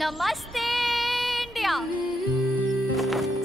नमस्ते, इंडिया।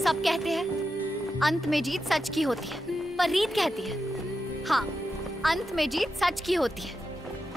सब कहते हैं, अंत में जीत सच की होती है, पर रीत कहती है। हाँ अंत में जीत सच की होती है,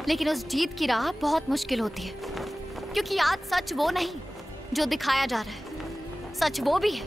लेकिन उस जीत की राह बहुत मुश्किल होती है, क्योंकि आज सच वो नहीं, जो दिखाया जा रहा है। सच वो भी है,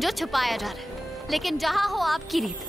जो छुपाया जा रहा है, लेकिन जहाँ हो आपकी रीत,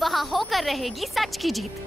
वहाँ होकर रहेगी सच की जीत।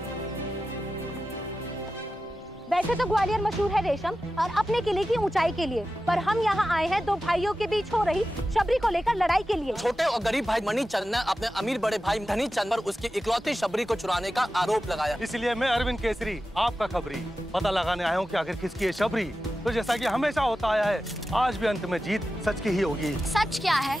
वैसे तो ग्वालियर मशहूर है रेशम और अपने किले की ऊंचाई के लिए। पर हम यहाँ आए हैं दो भाइयों के बीच हो रही शबरी को लेकर लड़ाई के लिए। छोटे और गरीब भाई मनी चंद ने अपने अमीर बड़े भाई धनी चंद पर उसकी इकलौती शबरी को चुराने का आरोप लगाया। इसलिए मैं अरविंद केसरी आपका खबरी। पता लगाने आया हूँ कि आखिर किसकी है शबरी? तो जैसा की हमेशा होता आया है आज भी अंत में जीत सच की ही होगी। सच क्या है?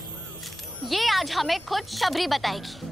ये आज हमें खुद शबरी बताएगी।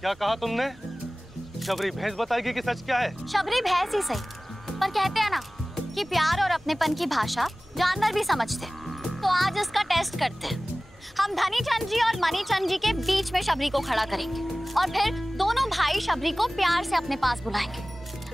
क्या कहा तुमने? शबरी भैंस बताएगी कि सच क्या है? शबरी भैंस ही सही। पर कहते हैं ना कि प्यार और अपनेपन की भाषा जानवर भी समझते हैं। तो आज इसका टेस्ट करते हैं। हम धनी चंद जी और मनी चंद जी के बीच में शबरी को खड़ा करेंगे और फिर दोनों भाई शबरी को प्यार से अपने पास बुलाएँगे।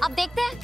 अब देखते हैं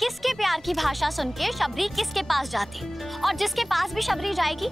किसके प्यार की भाषा सुन के शबरी किसके पास जाती है और जिसके पास भी शबरी जाएगी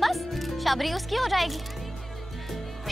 बस शबरी उसकी हो जाएगी।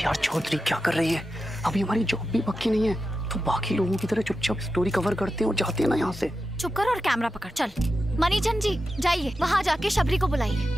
यार चौधरी क्या कर रही है? अभी हमारी जॉब भी पक्की नहीं है। तो बाकी लोगों की तरह चुपचाप स्टोरी कवर करते हैं और जाते हैं ना यहाँ से। चुप कर और कैमरा पकड़ चल। मनीचंद जी जाइए वहाँ जाके शबरी को बुलाइए।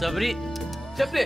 शबरी शबरी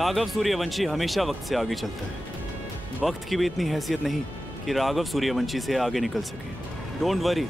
राघव सूर्यवंशी हमेशा वक्त से आगे चलता है। वक्त की भी इतनी हैसियत नहीं कि राघव सूर्यवंशी से आगे निकल सके। डोंट वरी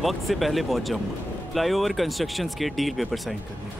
वक्त से पहले पहुँच जाऊँगा। फ्लाईओवर कंस्ट्रक्शंस के डील पेपर साइन करने।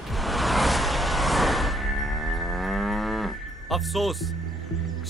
अफसोस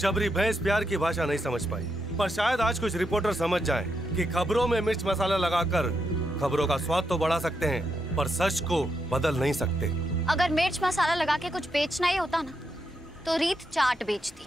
शबरी भैंस प्यार की भाषा नहीं समझ पाई। पर शायद आज कुछ रिपोर्टर समझ जाएँ कि खबरों में मिर्च मसाला लगाकर खबरों का स्वाद तो बढ़ा सकते हैं पर सच को बदल नहीं सकते। अगर मिर्च मसाला लगा के कुछ बेचना ही होता ना तो रीत चाट बेचती।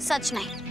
सच नहीं।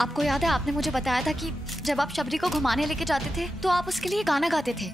आपको याद है, आपने मुझे बताया था कि जब आप शबरी को घुमाने लेके जाते थे तो आप उसके लिए गाना गाते थे।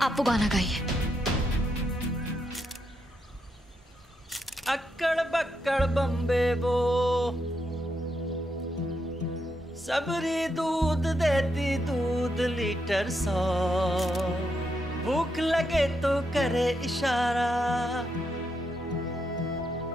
आप वो गाना गाइए। अक्कड़ बक्कड़ बम्बे वो, सबरी दूध देती दूध लीटर सौ। भूख लगे तो करे इशारा।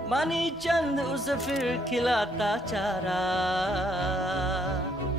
मानी चंद उसे फिर खिलाता चारा।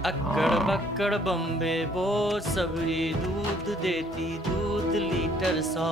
अक्कड़ बक्कड़ बम्बे बो सबरी दूध देती, दूध लीटर सौ।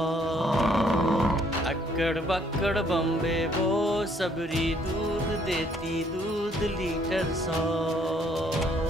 अक्कड़ बक्कड़ बम्बे बो सबरी दूध देती, दूध लीटर सौ।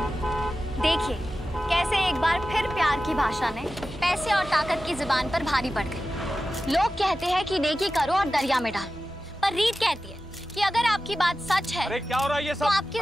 देखिए कैसे एक बार फिर प्यार की भाषा ने पैसे और ताकत की ज़ुबान पर भारी पड़ गई। लोग कहते हैं कि नेकी करो और दरिया में डाल। पर रीत कहती है कि अगर आपकी बात सच है अरे क्या हो रहा है ये सब? तो आपके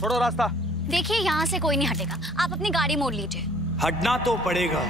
छोड़ो रास्ता। देखिए यहाँ से कोई नहीं हटेगा। आप अपनी गाड़ी मोड़ लीजिए। हटना तो पड़ेगा।